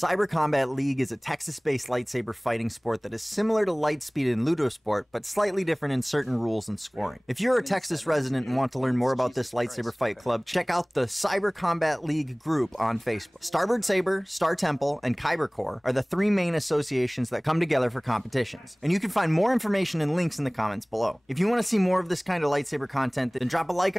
Cyber Combat League is a Texas-based lightsaber fighting sport that is similar to Lightspeed and Ludosport, but slightly different in certain rules and scoring. If you're a Texas resident and want to learn more about this lightsaber fight club, check out the Cyber Combat League group on Facebook. Starboard Saber, Star Temple, and Kyber Corps are the three main associations that come together for competitions. And you can find more information and links in the comments below. If you want to see more of this kind of lightsaber content, then drop a like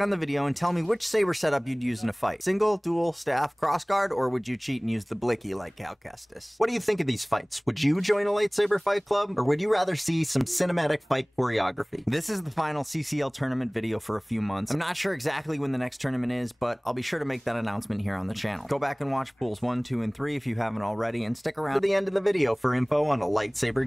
on the video and tell me which saber setup you'd use in a fight. Single, dual, staff, crossguard, or would you cheat and use the blicky like Cal Kestis? What do you think of these fights? Would you join a lightsaber fight club, or would you rather see some cinematic fight choreography? This is the final CCL tournament video for a few months. I'm not sure exactly when the next tournament is, but I'll be sure to make that announcement here on the channel. Go back and watch pools 1, 2, and 3 if you haven't already, and stick around to the end of the video for info on a lightsaber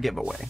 giveaway.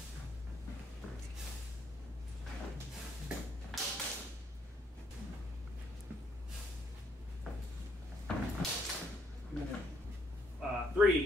Uh, three,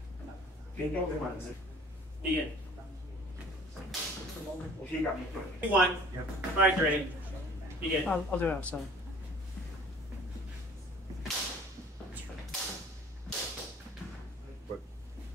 Begin. One. Fighters ready. Begin. I'll, I'll do it outside.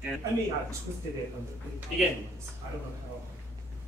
And I mean, I twisted it on the. Begin. I don't know how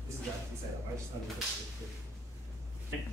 this is actually set up. I just understood it.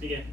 Begin.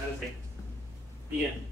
That is it. Begin.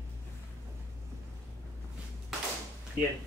Begin.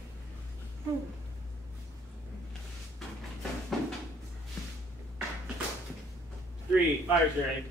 Three, fire fighters ready.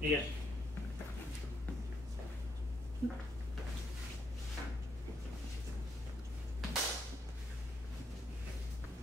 Begin.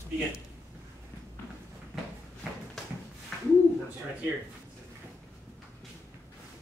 Begin. That's right here.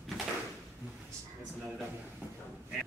That's another double. And-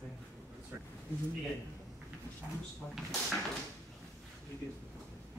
Begin.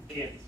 Begin.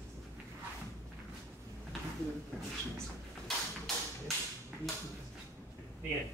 Begin.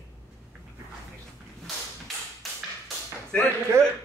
Sit. Good.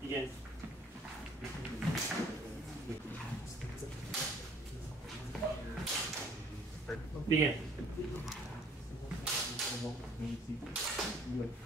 Begin. Begin.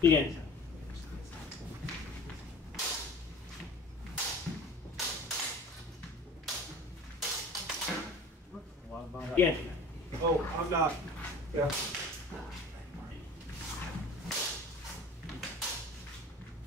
Begin. Begin. Oh, I'm not. Yeah.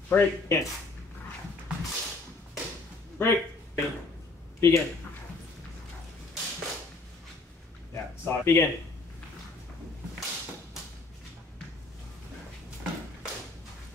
Break. Begin. Break. Begin. Yeah, sorry. Begin.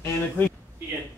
And a clean. Begin.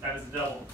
That is a double.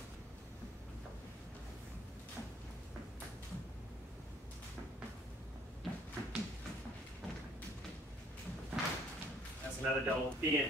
Another double. Begin.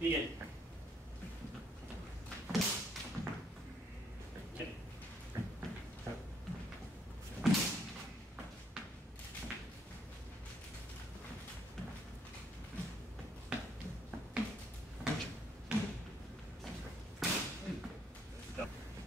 Begin. Okay.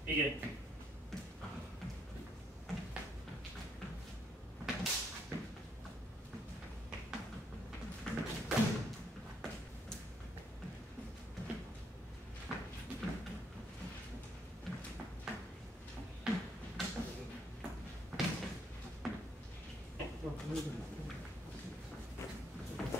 Begin.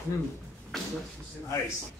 Nice.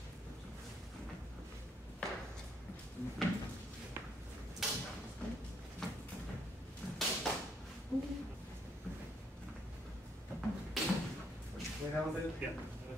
Yeah.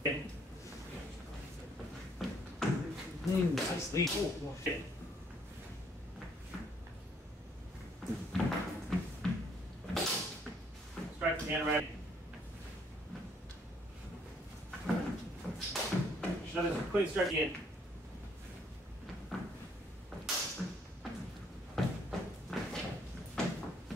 Okay. Nice lead. Okay. Strike the hand right. Shut it, clean strike in.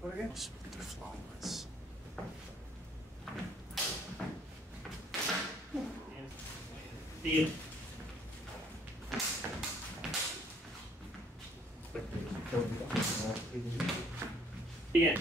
What again? They're Flawless. The. Begin.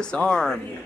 Disarm.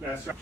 That's right.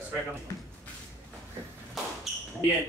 Strike on. Begin.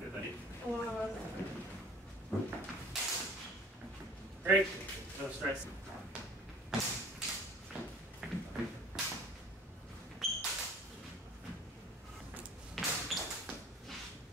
Good, buddy. Great. No strikes.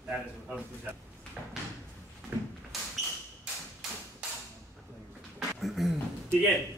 That is what comes Begin.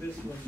This one.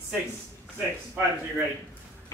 Six, six, five, are you ready?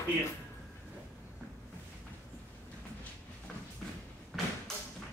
Begin.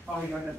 Oh, you got it.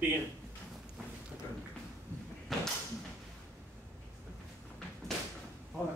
Begin. Hold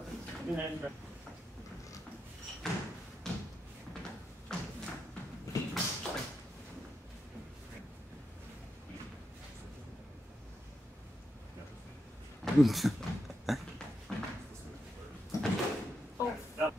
Up.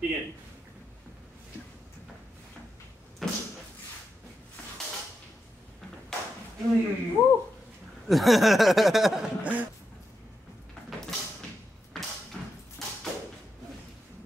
Begin.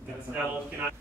That's double, cannot.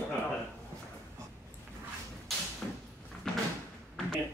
Uh, yeah.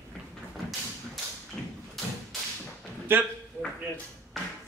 Dip. Yes.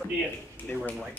Begin. They were like.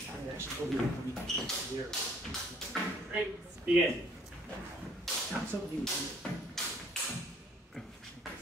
Great. Begin.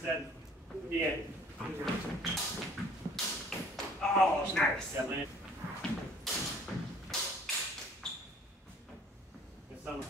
Set. Oh, nice. That went. Get some-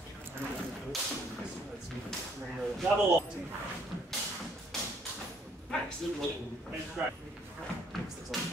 Double. Nice.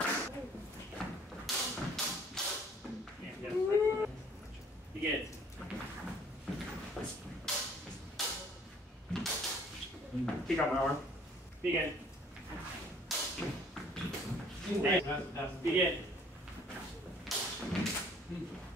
Nice try. Yeah, yeah. Begin. Pick up my arm. Begin. Begin.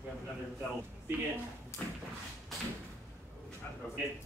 We have another double. Begin. Begin.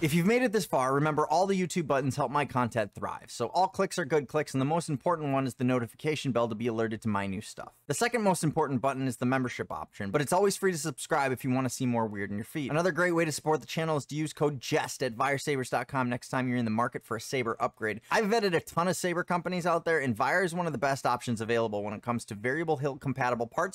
If you've made it this far, remember all the YouTube buttons help my content thrive. So all clicks are good clicks, and the most important one is the notification bell to be alerted to my new stuff. The second most important button is the membership option, but it's always free to subscribe if you want to see more weird in your feed. Another great way to support the channel is to use code JEST at viresabers.com next time you're in the market for a Saber upgrade. I've vetted a ton of Saber companies out there, and Vire is one of the best options available when it comes to variable hilt compatible part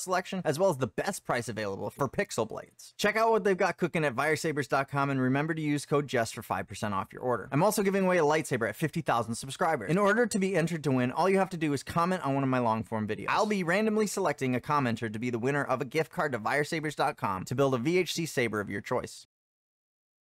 selection, as well as the best price available for pixel blades. Check out what they've got cooking at viresabers.com and remember to use code JEST for 5% off your order. I'm also giving away a lightsaber at 50,000 subscribers. In order to be entered to win, all you have to do is comment on one of my long form videos. I'll be randomly selecting a commenter to be the winner of a gift card to viresabers.com to build a VHC saber of your choice.